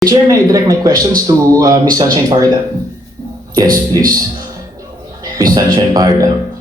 Chair, may I direct my questions to uh, Ms. Sunshine Farida. Yes, please. Ms. Sunshine Parda.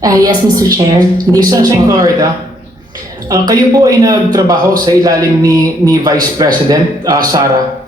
Ah, yes, Mr. Chair. Hindi Ms. Sunshine po. Farida, uh, kayo po ay nagtrabaho sa ilalim ni, ni Vice President uh, Sara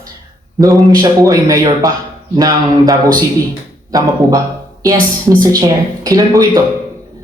noong siya po ay mayor pa ng Davao City. Tama po ba? Yes, Mr. Chair. Kailan po ito?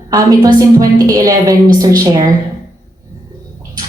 Um, it was in 2011, Mr. Chair.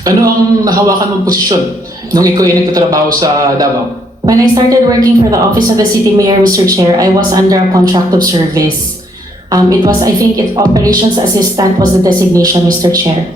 Ano ang nahawakan mong posisyon nung ikaw ay nagtatrabaho sa Davao? When I started working for the Office of the City Mayor, Mr. Chair, I was under a contract of service. Um, it was, I think, it, Operations Assistant was the designation, Mr. Chair.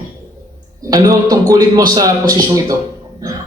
Ano ang tungkulin mo sa posisyong ito?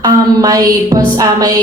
Um, my was uh, my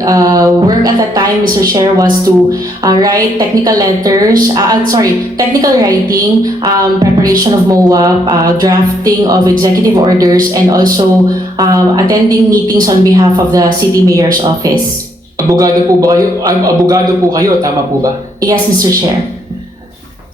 uh, work at that time, Mr. Chair, was to uh, write technical letters. Uh, uh, sorry, technical writing, um, preparation of MOA, uh, drafting of executive orders, and also um, attending meetings on behalf of the city mayor's office. Abogado po ba kayo? Ab- Abogado po kayo, tama po ba? Yes, Mr. Chair.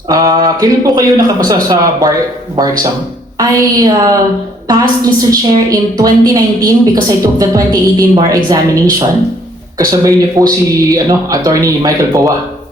Ah, kailan po kayo nakapasa sa bar, bar exam? I uh, passed, Mr. Chair, in 2019 because I took the 2018 bar examination. Kasabay niyo po si ano, Attorney Michael Powa.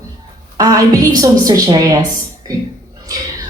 Uh, I believe so, Mr. Chair. Yes. Okay.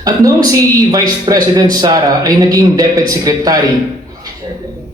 At noong si Vice President Sara ay naging Deputy Secretary,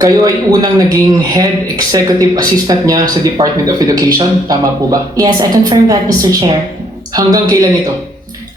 kayo ay unang naging Head Executive Assistant niya sa Department of Education. Tama po ba? Yes, I confirm that, Mr. Chair. Hanggang kailan ito?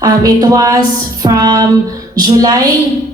Um, it was from July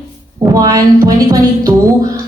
1, 2022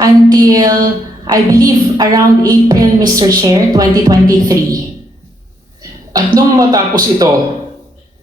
until I believe around April, Mr. Chair, 2023. At nung matapos ito,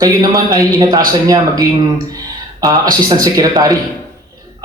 kayo naman ay inatasan niya maging ah, Assistant Secretary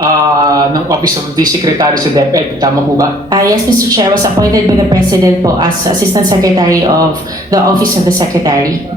ah, ng Office of the Secretary sa DepEd. Tama po ba? Uh, yes, Mr. Chair, I was appointed by the President po as Assistant Secretary of the Office of the Secretary.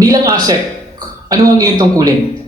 Bilang ASEC, ano ang iyong tungkulin?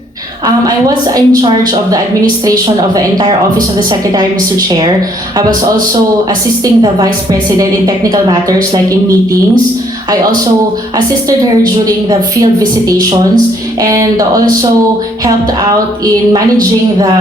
Um, I was in charge of the administration of the entire Office of the Secretary, Mr. Chair. I was also assisting the Vice President in technical matters like in meetings. I also assisted her during the field visitations and also helped out in managing the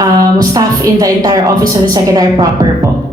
um, staff in the entire Office of the Secretary proper po.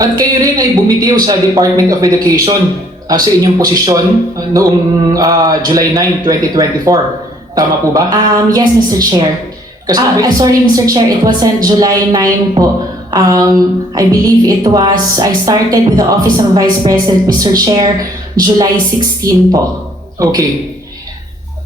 At kayo rin ay bumitiw sa Department of Education ah, sa inyong posisyon ah, noong ah, July 9, 2024. Tama po ba? Um, yes, Mr. Chair. Kasi Ah, may- ah, sorry, Mr. Chair, it wasn't July 9 po. Um, I believe it was, I started with the Office of Vice President, Mr. Chair, July 16 po. Okay.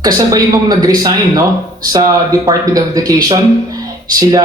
Kasabay mong nag-resign no, sa Department of Education, sila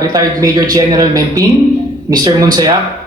retired Major General Mempin, Mr. Monsayak,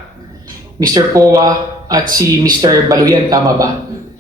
Mr. Powa, at si Mr. Baluyan. Tama ba?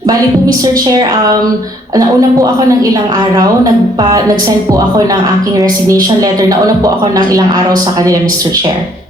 Bali po, Mr. Chair, um, nauna po ako ng ilang araw, nagpa, nag-send po ako ng aking resignation letter, nauna po ako ng ilang araw sa kanila, Mr. Chair.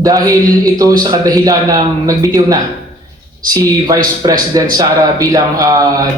Dahil ito sa kadahilan ng nagbitiw na si Vice President Sara bilang ah,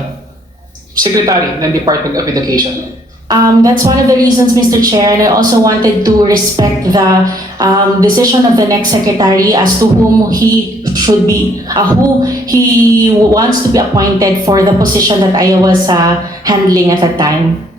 Secretary ng Department of Education. Um, that's one of the reasons, Mr. Chair, and I also wanted to respect the um, decision of the next secretary as to whom he should be, uh, who he wants to be appointed for the position that I was uh, handling at that time.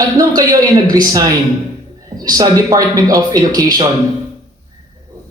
At nung kayo ay nag-resign sa Department of Education,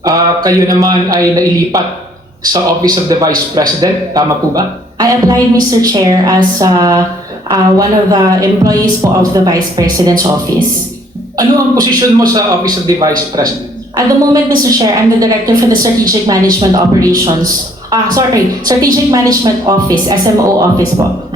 ah, kayo naman ay nailipat sa Office of the Vice President. Tama po ba? I applied, Mr. Chair, as uh, uh, one of the employees po of the Vice President's office. Ano ang posisyon mo sa Office of the Vice President? At the moment, Mr. Chair, I'm the Director for the Strategic Management Operations. Ah, sorry, Strategic Management Office, SMO Office po.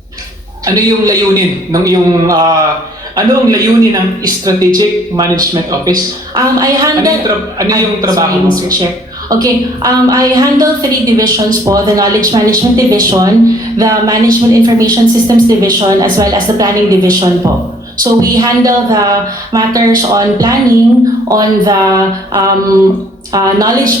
Ano yung layunin ng iyong ah, ano ang layunin ng Strategic Management Office? Um, I handle... Ano yung tra- ano yung trabaho sorry, mo? Mr. Chair. Okay, um, I handle three divisions po, the Knowledge Management Division, the Management Information Systems Division, as well as the Planning Division po. So we handle the matters on planning, on the um, uh, knowledge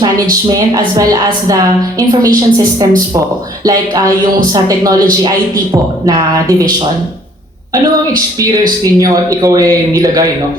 management, as well as the information systems po, like uh, yung sa technology IT po na division. Ano ang experience ninyo at ikaw ay nilagay no?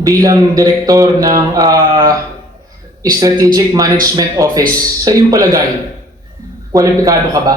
bilang direktor ng ah, Strategic Management Office? Sa iyong palagay, kwalipikado ka ba?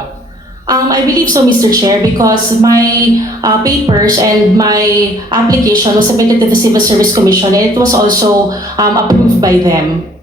Um, I believe so, Mr. Chair, because my uh, papers and my application was submitted to the Civil Service Commission and it was also um, approved by them.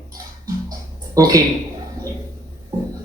Okay.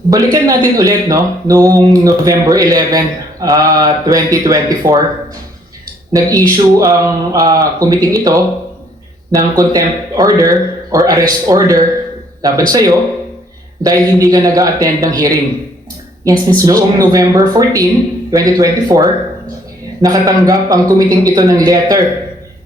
Balikan natin ulit, no? Noong November 11, ah, 2024, nag-issue ang ah, committee ito ng contempt order or arrest order laban sa'yo dahil hindi ka nag-attend ng hearing. Yes, Mr. Noong Chair. November 14, 2024, nakatanggap ang committee ito ng letter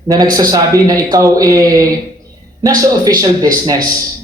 na nagsasabi na ikaw eh nasa official business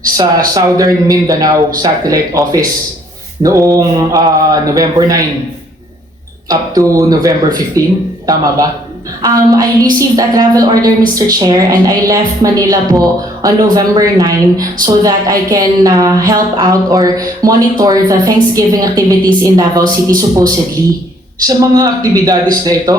sa Southern Mindanao Satellite Office noong ah, November 9 up to November 15. Tama ba? Um, I received a travel order, Mr. Chair, and I left Manila po on November 9 so that I can uh, help out or monitor the Thanksgiving activities in Davao City supposedly. Sa mga aktibidades na ito,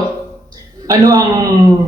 ano ang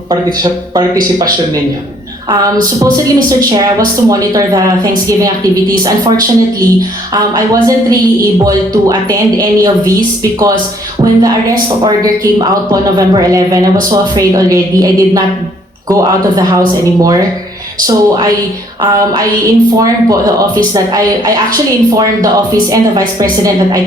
particip- partisipasyon ninyo? Um, supposedly, Mr. Chair, I was to monitor the Thanksgiving activities. Unfortunately, um, I wasn't really able to attend any of these because when the arrest order came out po November 11, I was so afraid already. I did not go out of the house anymore. So I um, I informed the office that I I actually informed the office and the vice president that I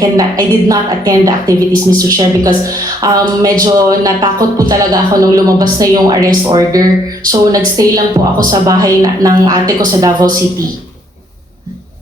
can I did not attend the activities Mr. Chair because um, medyo natakot po talaga ako nung lumabas na yung arrest order. So nagstay lang po ako sa bahay na, ng ate ko sa Davao City.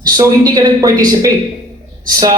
So hindi ka nag-participate sa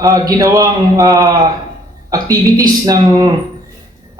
ah, ginawang ah, activities ng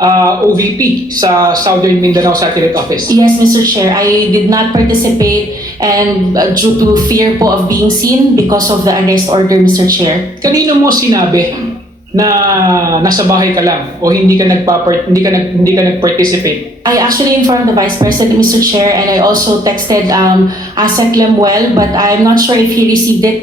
ah, OVP sa Southern Mindanao Satellite Office? Yes, Mr. Chair, I did not participate and uh, due to fear po of being seen because of the arrest order, Mr. Chair. Kanino mo sinabi na nasa bahay ka lang o hindi ka nagpa hindi ka nag, hindi ka nag-participate? I actually informed the Vice President, Mr. Chair, and I also texted um, Asek Lemuel, but I'm not sure if he received it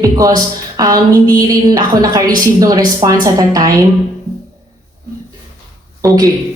because um, hindi rin ako naka-receive ng response at that time. Okay.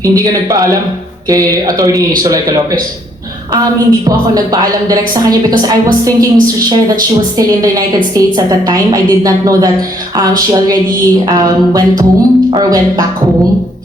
Hindi ka nagpaalam kay Attorney Solayca Lopez? Um, hindi po ako nagpaalam direct sa kanya because I was thinking, Mr. Chair, that she was still in the United States at that time. I did not know that um, she already um, went home or went back home.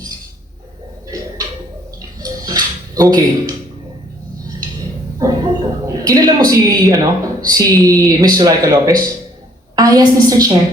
Okay. Kilala mo si ano, si Miss Solayca Lopez? Ah, yes, Mr. Chair.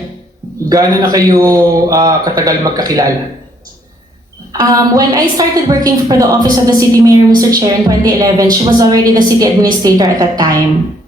Gaano na kayo ah, katagal magkakilala? Um, when I started working for the Office of the City Mayor, Mr. Chair, in 2011, she was already the city administrator at that time.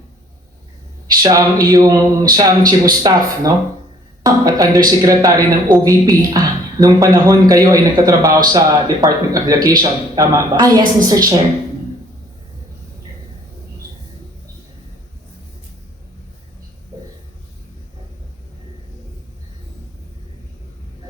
Siya ang iyong siya ang chief of staff, no? Oh. At undersecretary ng OVP Ah. nung panahon kayo ay nagtatrabaho sa Department of Education. Tama ba? Ah, yes, Mr. Chair.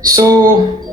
So,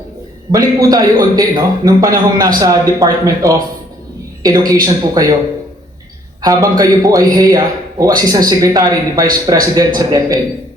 balik po tayo unti, no? Nung panahong nasa Department of Education po kayo, habang kayo po ay HEA o Assistant Secretary ni Vice President sa DepEd,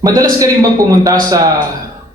madalas ka rin ba pumunta sa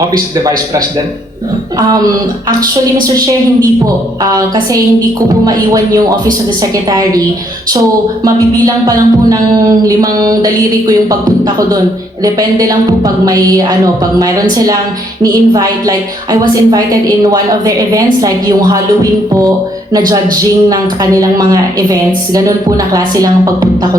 Office of the Vice President? Um, actually, Mr. Chair, hindi po. Ah, kasi hindi ko po maiwan yung Office of the Secretary. So, mabibilang pa lang po ng limang daliri ko yung pagpunta ko doon. Depende lang po pag may, ano, pag mayroon silang ni-invite. Like, I was invited in one of their events, like yung Halloween po, na judging ng kanilang mga events. Ganun po na klase lang ang pagpunta ko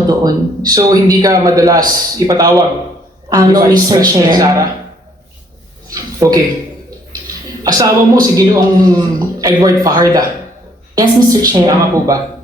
doon. So, hindi ka madalas ipatawag Ah, no, Vice Mr. President Chair. Sara? Okay. Asawa mo si Ginoong Edward Fajarda. Yes, Mr. Chair. Tama po ba?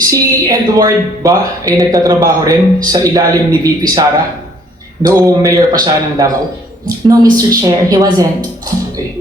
Si Edward ba ay nagtatrabaho rin sa ilalim ni VP Sara noong mayor pa siya ng Davao? No, Mr. Chair, he wasn't. Okay.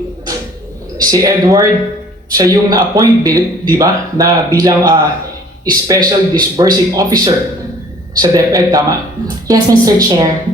Si Edward, siya yung na-appoint, di, di ba, na bilang ah, Special Disbursing Officer sa DepEd, tama? Yes, Mr. Chair.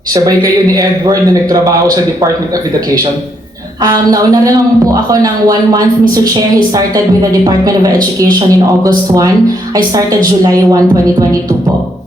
Sabay kayo ni Edward na nagtrabaho sa Department of Education. Um, nauna na lang po ako ng one month, Mr. Chair. He started with the Department of Education in August 1. I started July 1, 2022 po.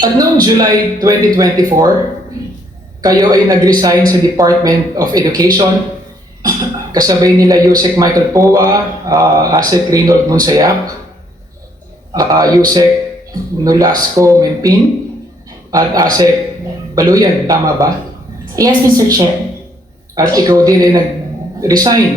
At noong July 2024, kayo ay nag-resign sa Department of Education. Kasabay nila Yusek Michael Poa, uh, Asek Reynold Monsayak, uh, Yusek Nolasco Mempin, at Asek Baluyan, tama ba? Yes, Mr. Chair. At ikaw din ay nag-resign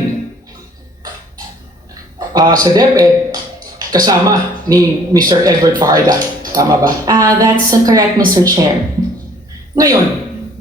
uh, sa DepEd kasama ni Mr. Edward Fajarda, tama ba? Uh, that's correct, Mr. Chair. Ngayon,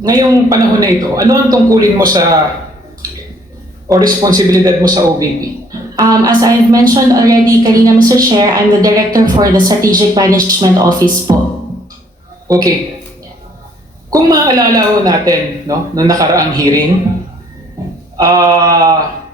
ngayong panahon na ito, ano ang tungkulin mo sa o responsibilidad mo sa OVP? Um, as I've mentioned already kanina, Mr. Chair, I'm the Director for the Strategic Management Office po. Okay. Kung maalala ho natin, no, nung nakaraang hearing, ah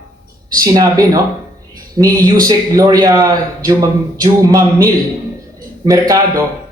sinabi, no, ni Yusek Gloria Jumam, Jumamil Mercado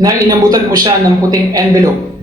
na inabutan mo siya ng puting envelope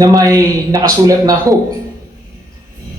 na may nakasulat na hope.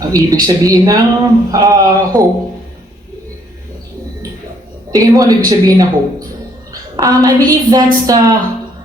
Ang ibig sabihin ng ah, hope, tingin mo ano ibig sabihin ng hope? Um, I believe that's the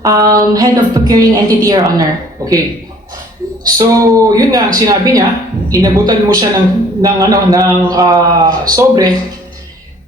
um, head of procuring entity, Your Honor. Okay. So, yun nga ang sinabi niya, inabutan mo siya ng ng ano ng ah, sobre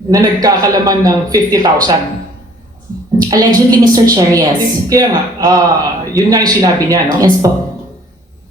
na nagkakalaman ng 50,000. Allegedly, Mr. Chair, yes. Kaya nga, ah, yun nga yung sinabi niya, no? Yes po.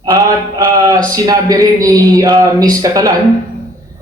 At ah, sinabi rin ni ah, Miss Catalan,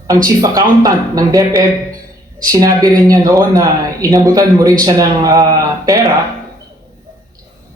ang chief accountant ng DepEd, sinabi rin niya noon na inabutan mo rin siya ng ah, pera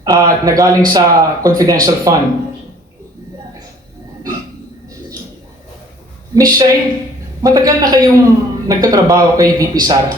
at nagaling sa confidential fund. Miss Shane, matagal na kayong nagtatrabaho kay VP Sara.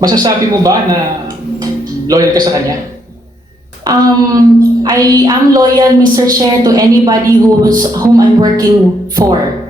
Masasabi mo ba na loyal ka sa kanya? Um, I am loyal, Mr. Chair, to anybody who's, whom I'm working for.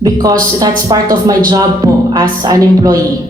Because that's part of my job po as an employee.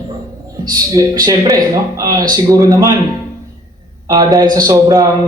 Si- Siyempre, no? Ah, siguro naman, ah, dahil sa sobrang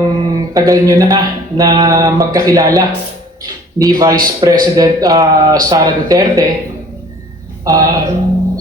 tagal nyo na na magkakilala ni Vice President ah, Sara Duterte, ah,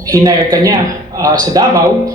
hinire ka niya ah, sa Davao,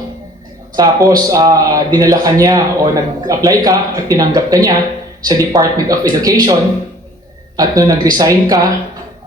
tapos ah, dinala ka niya o nag-apply ka at tinanggap ka niya sa Department of Education, at nung nag-resign ka,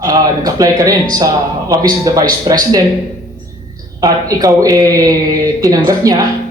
ah, nag-apply ka rin sa Office of the Vice President, at ikaw eh tinanggap niya,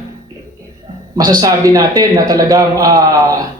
masasabi natin na talagang ah,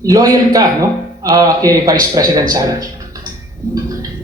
loyal ka no Ah, kay Vice President Sara.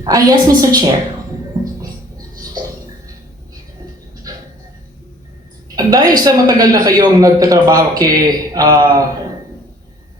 Ah, yes, Mr. Chair. Dahil sa matagal na kayong nagtatrabaho kay ah,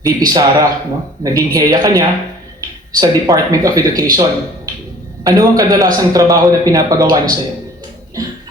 VP Sara, no? naging heya ka niya sa Department of Education. Ano ang kadalasang trabaho na pinapagawa niya sa'yo?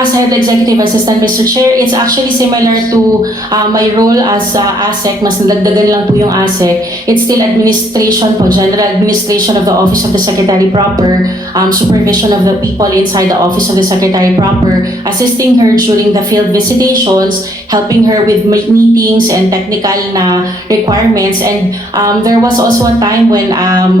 As executive assistant, Mr. Chair, it's actually similar to uh, my role as uh, ASEC. Mas nadagdagan lang po yung ASEC. It's still administration po, general administration of the Office of the Secretary proper, um, supervision of the people inside the Office of the Secretary proper, assisting her during the field visitations, helping her with me- meetings and technical na requirements. And um, there was also a time when um,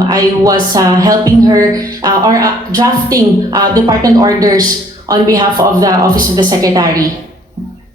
I was uh, helping her uh, or uh, drafting uh, department orders on behalf of the Office of the Secretary.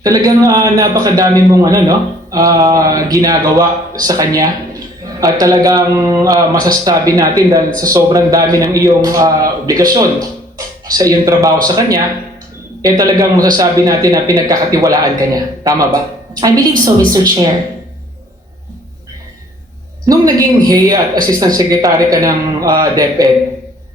Talagang ah, napakadami mong ano no, ah, ginagawa sa kanya. At talagang ah, masasabi natin dahil sa sobrang dami ng iyong ah, obligasyon sa iyong trabaho sa kanya, eh talagang masasabi natin na pinagkakatiwalaan ka niya. Tama ba? I believe so, Mr. Chair. Nung naging HEA at Assistant Secretary ka ng ah, DepEd,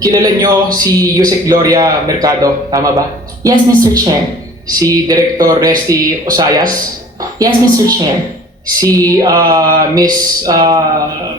kilala nyo si Yusek Gloria Mercado, tama ba? Yes, Mr. Chair. Si Director Resty Osayas, Yes, Mr. Chair. si ah, Miss ah,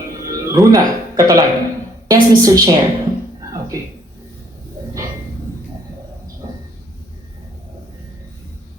Runa Catalan. Yes, Mr. Chair. Okay.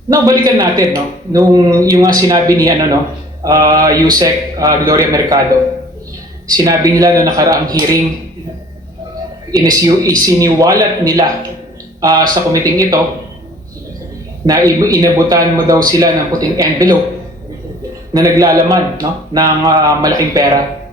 No, balikan natin, no? Nung yung nga sinabi ni ano, no? ah, Yusek ah, Gloria Mercado. Sinabi nila no nakaraang hearing, isiniwalat nila ah, sa kumiting ito na inabutan mo daw sila ng puting envelope na naglalaman no, ng ah, malaking pera.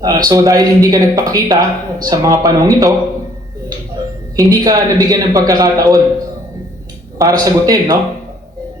Ah, so dahil hindi ka nagpakita sa mga panahong ito, hindi ka nabigyan ng pagkakataon para sagutin no,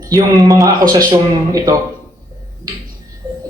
yung mga akusasyong ito.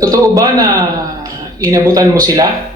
Totoo ba na inabutan mo sila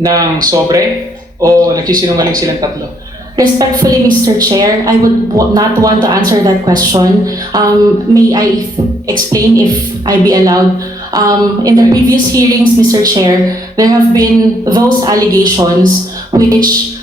ng sobre o nagsisinungaling silang tatlo? Respectfully, Mr. Chair, I would not want to answer that question. Um, may I explain if I be allowed? Um, in the previous hearings, Mr. Chair, there have been those allegations which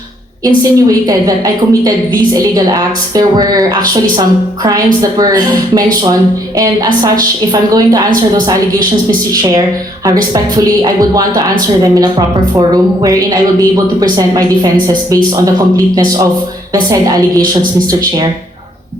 insinuated that I committed these illegal acts. There were actually some crimes that were mentioned. And as such, if I'm going to answer those allegations, Mr. Chair, uh, respectfully, I would want to answer them in a proper forum wherein I will be able to present my defenses based on the completeness of the said allegations, Mr. Chair.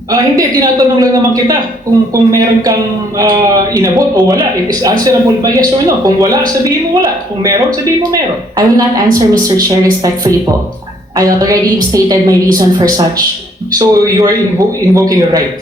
Ah, hindi, tinatanong lang naman kita kung kung meron kang ah, inabot o wala. It is answerable by yes or no. Kung wala, sabihin mo wala. Kung meron, sabihin mo meron. I will not answer, Mr. Chair, respectfully po. I already stated my reason for such. So you are invo- invoking a right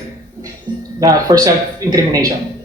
na for self-incrimination.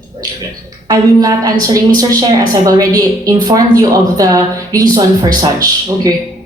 I will not answering, Mr. Chair, as I've already informed you of the reason for such. Okay.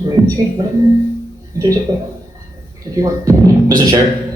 Wait, sige, wala na. Intercept. If you want. Mr. Chair?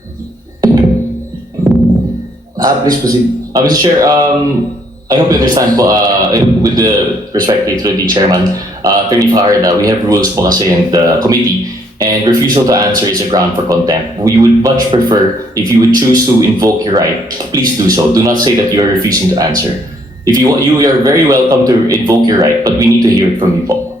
Ah, please proceed. Uh, Mr. Chair, um, I hope you understand po, uh, with the respect to the chairman, uh, Attorney Fajarda, we have rules po kasi in the committee and refusal to answer is a ground for contempt. We would much prefer if you would choose to invoke your right, please do so. Do not say that you're refusing to answer. If you want, you are very welcome to invoke your right, but we need to hear it from you po.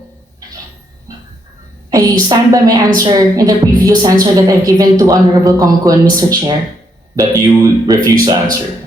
I stand by my answer in the previous answer that I've given to Honorable Kongkun, Mr. Chair. That you refuse to answer.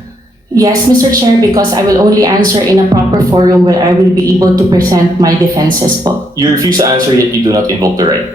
Yes, Mr. Chair, because I will only answer in a proper forum where I will be able to present my defenses po. You refuse to answer yet you do not invoke the right.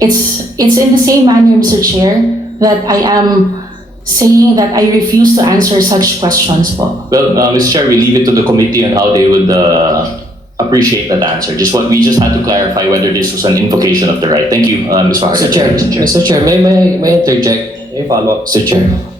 It's, it's in the same manner, Mr. Chair, that I am saying that I refuse to answer such questions po. Well, uh, Mr. Chair, we leave it to the committee on how they would uh, appreciate that answer. Just what we just had to clarify whether this was an invocation of the right. Thank you, uh, Ms. Fajardo. Mr. Chair, Mr. Chair, may, may, may interject? May follow up, Mr. Chair.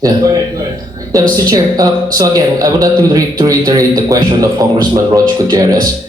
Yeah. Go ahead, go ahead. Yeah, Mr. Chair, uh, so again, I would like to re- to reiterate the question of Congressman Rog Gutierrez.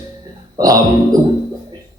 Um,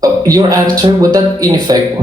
uh, your answer, would that in effect,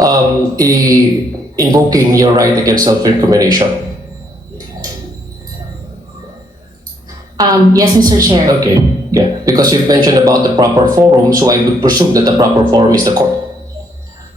um, a, invoking your right against self-incrimination? Um, yes, Mr. Chair. Okay, yeah, because you've mentioned about the proper forum, so I would presume that the proper forum is the court.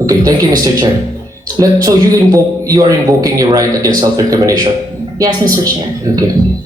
Okay, thank you, Mr. Chair. Let, so you invoke, you are invoking your right against self-incrimination? Yes, Mr. Chair. Okay.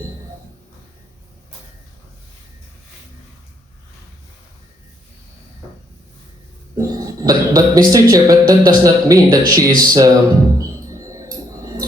But, but Mr. Chair, but that does not mean that she is um,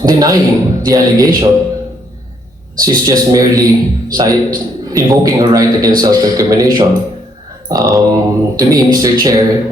denying the allegation. She's just merely cite, invoking her right against self-incrimination. Um, to me, Mr. Chair,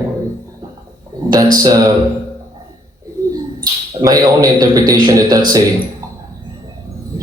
that's uh, my own interpretation that that's a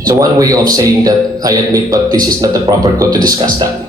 so one way of saying that I admit, but this is not the proper code to discuss that.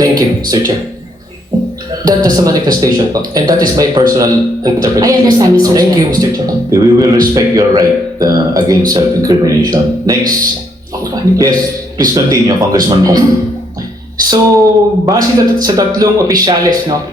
Thank you, Mr. Chair. That is a manifestation po, and that is my personal interpretation. I understand, Mr. Thank Chair. you, Mr. Chair. We will respect your right uh, against self-incrimination. Next. Yes, please continue, Congressman Kong. So, base tat- sa tatlong opisyales no,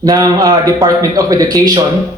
ng ah, Department of Education,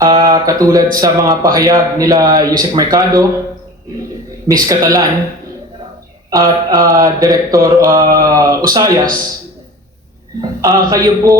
ah, katulad sa mga pahayag nila Yusek Mercado, Miss Catalan, at ah, Director ah, Usayas, ah, kayo po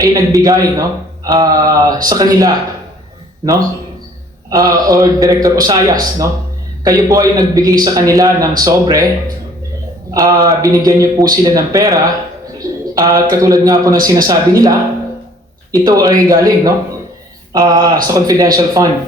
ay nagbigay no, ah, sa kanila no, ah, or Director Usayas, no, kayo po ay nagbigay sa kanila ng sobre. Ah binigyan niyo po sila ng pera. At katulad nga po ng sinasabi nila, ito ay galing no ah, sa confidential fund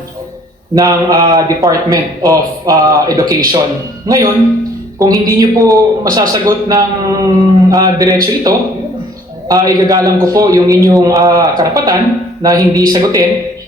ng ah, Department of ah, Education. Ngayon, kung hindi niyo po masasagot ng ah, diretsyo ito, ah, igagalang ko po yung inyong ah, karapatan na hindi sagutin.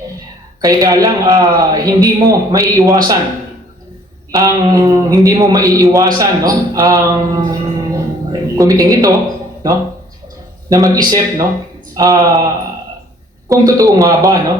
Kaya lang ah, hindi mo maiiwasan ang hindi mo maiiwasan no ang committing ito no na mag-isip no ah kung totoo nga ba no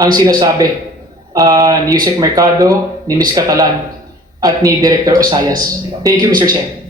ang sinasabi ah, ni Yusek Mercado, ni Miss Catalan at ni Director Osayas. Thank you Mr. Chair.